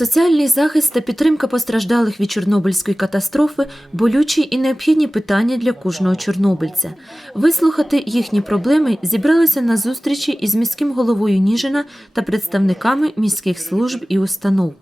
Соціальний захист та підтримка постраждалих від Чорнобильської катастрофи болючі і необхідні питання для кожного чорнобильця. Вислухати їхні проблеми зібралися на зустрічі із міським головою Ніжина та представниками міських служб і установ.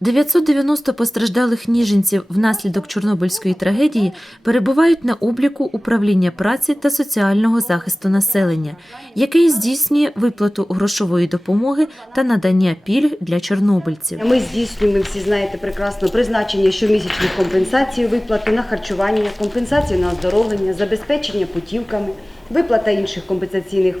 990 постраждалих ніженців внаслідок Чорнобильської трагедії перебувають на обліку управління праці та соціального захисту населення, який здійснює виплату грошової допомоги та надання пільг для чорнобильців. Ми здійснюємо, всі знаєте прекрасно, призначення щомісячних компенсацій, виплати на харчування, компенсацію на оздоровлення, забезпечення путівками, виплата інших компенсаційних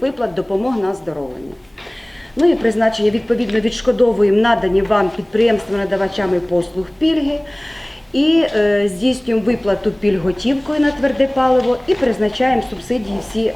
виплат, допомог на оздоровлення. Ну і призначення відповідно відшкодовуємо надані вам підприємствами-надавачами послуг пільги. І е, здійснюємо виплату пільготівкою на тверде паливо і призначаємо субсидії всі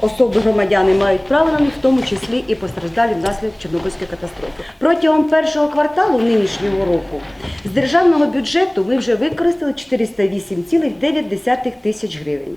особи громадяни мають право на них, в тому числі і постраждалі внаслідок Чорнобильської катастрофи. Протягом першого кварталу нинішнього року з державного бюджету ми вже використали 408,9 тисяч гривень.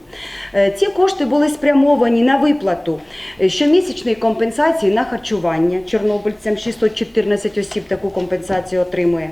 Е, Ці кошти були спрямовані на виплату е, щомісячної компенсації на харчування чорнобильцям. 614 осіб таку компенсацію отримує.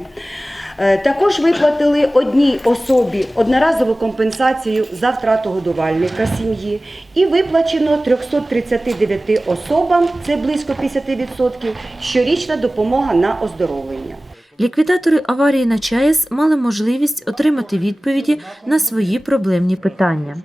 Е, Також виплатили одній особі одноразову компенсацію за втрату годувальника сім'ї і виплачено 339 особам, це близько 50%, щорічна допомога на оздоровлення. Ліквідатори аварії на ЧАЕС мали можливість отримати відповіді на свої проблемні питання.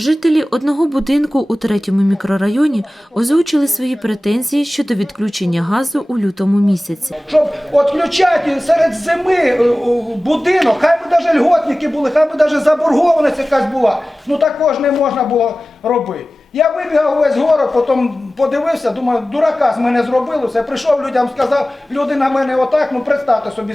Жителі одного будинку у третьому мікрорайоні озвучили свої претензії щодо відключення газу у лютому місяці. щоб відключати серед зими е, е, будинок, хай би навіть льготники були, хай би навіть заборгованість якась була, ну також не можна було робити. Я вибігав весь город, потім подивився, думаю, дурака з мене зробили все. Прийшов людям, сказав, люди на мене отак, ну представте собі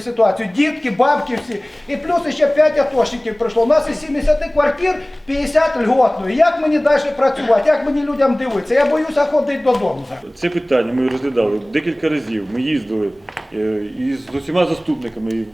ситуацію. Дітки, бабки всі. І плюс ще 5 атошників прийшло. У нас із 70 квартир 50 льготної. Як мені далі працювати? Як мені людям дивитися? Я боюся ходити додому. Це питання ми розглядали декілька разів. Ми їздили е, із з усіма заступниками.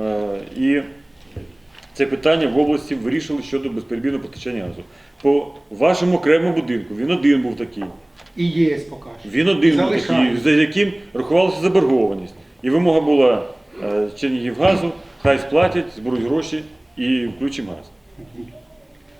е, І це питання в області вирішили щодо безперебійного постачання газу. По вашому окремому будинку він один був такий. І є поки що. Він один був такий, за яким рахувалася заборгованість. І вимога була е, Чернігівгазу, хай сплатять, зберуть гроші і включимо газ.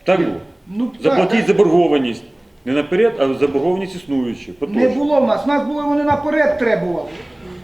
Так було. Ну, Заплатіть так. заборгованість. Не наперед, а заборгованість існуючу. Не було в нас, нас були вони наперед требували.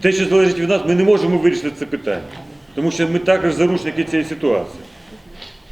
Те, що залежить від нас, ми не можемо вирішити це питання. Тому що ми також заручники цієї ситуації.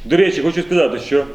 До речі, хочу сказати, що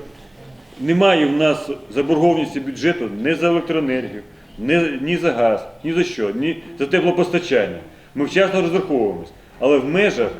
немає в нас заборгованості бюджету ні за електроенергію, ні, ні за газ, ні за що, ні за теплопостачання. Ми вчасно розраховуємось. Але в межах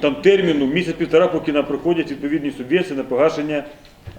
там терміну місяць-півтора, поки нам проходять відповідні субвенції на погашення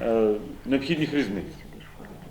е, необхідних різниць.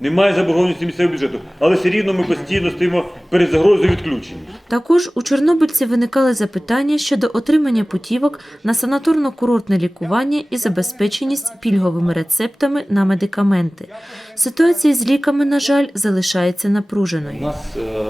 Немає заборгованості місцевого бюджету, але все рівно ми постійно стоїмо перед загрозою відключення. Також у чорнобильців виникали запитання щодо отримання путівок на санаторно-курортне лікування і забезпеченість пільговими рецептами на медикаменти. Ситуація з ліками, на жаль, залишається У напруженою. нас е,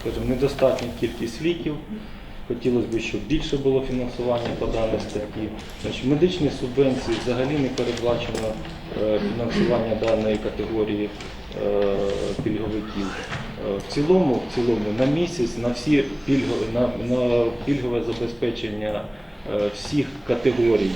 скажімо, недостатня кількість ліків. Хотілося б, щоб більше було фінансування по даній статті. Значить, медичні субвенції взагалі не передбачено е, фінансування даної категорії е, пільговиків. Е, В цілому, в цілому на місяць на всі пільгові, на, на пільгове забезпечення всіх категорій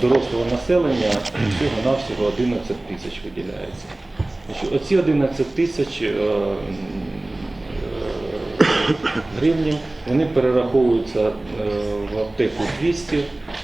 дорослого населення всього-навсього 11 тисяч виділяється. Оці 11 тисяч е, е, вони перераховуються е, в аптеку 200,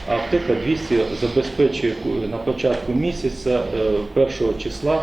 а аптека 200 забезпечує на початку місяця, е, першого числа,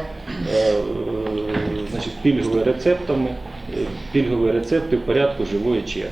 е, е, значить, пільговими рецептами, е, пільгові рецепти в порядку живої черги.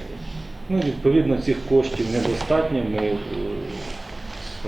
Ну, відповідно, цих коштів недостатньо. Ми е,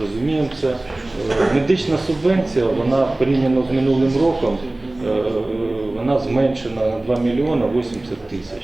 розуміємо це. Е, Медична субвенція, вона порівняно з минулим роком, е, вона зменшена на 2 мільйона 80 тисяч.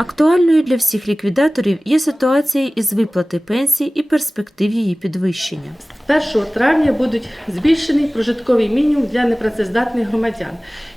Актуальною для всіх ліквідаторів є ситуація із виплати пенсій і перспектив її підвищення. З 1 травня будуть збільшений прожитковий мінімум для непрацездатних громадян.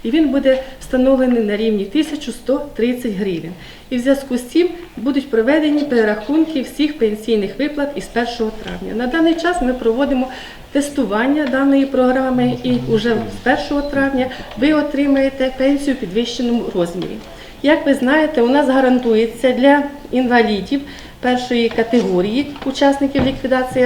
І він буде встановлений на рівні 1130 гривень. І в зв'язку з цим будуть проведені перерахунки всіх пенсійних виплат із 1 травня. На даний час ми проводимо тестування даної програми і вже з 1 травня ви отримаєте пенсію в підвищеному розмірі. Як ви знаєте, у нас гарантується для інвалідів першої категорії учасників ліквідації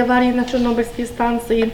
аварії на Чорнобильській станції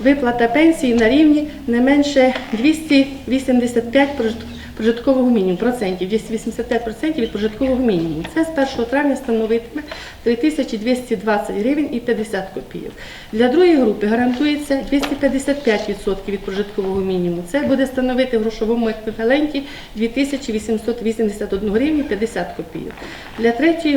виплата пенсії на рівні не менше 285 прожит- прожиткового мінімуму, процентів, 285 процентів від прожиткового мінімуму. Це з 1 травня становитиме 3220 гривень і 50 копійок. Для другої групи гарантується 255% від прожиткового мінімуму. Це буде становити в грошовому еквіваленті 2881 гривні 50 копійок. Для третьої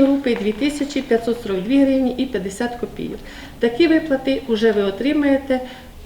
групи 2542 гривні і 50 копійок. Такі виплати вже ви отримаєте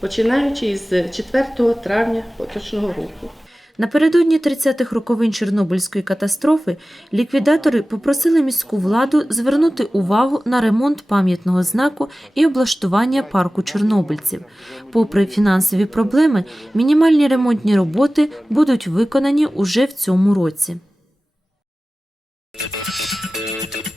починаючи з 4 травня поточного року. Напередодні 30-х роковин Чорнобильської катастрофи ліквідатори попросили міську владу звернути увагу на ремонт пам'ятного знаку і облаштування парку чорнобильців. Попри фінансові проблеми, мінімальні ремонтні роботи будуть виконані уже в цьому році.